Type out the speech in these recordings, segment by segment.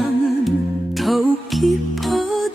사랑은 더욱 깊어져가네.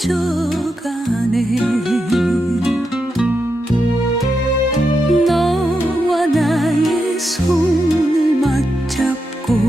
너와 나의 손을 맞잡고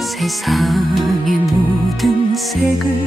세상의 모든 색을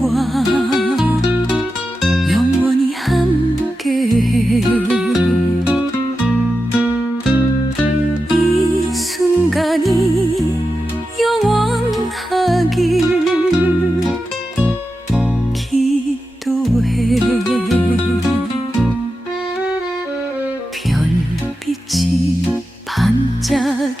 반짝이는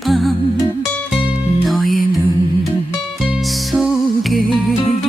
밤 너의 눈 속에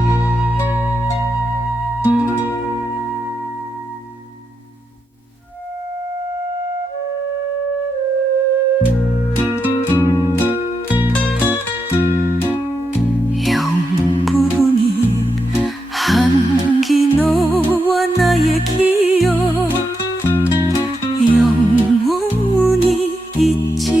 一起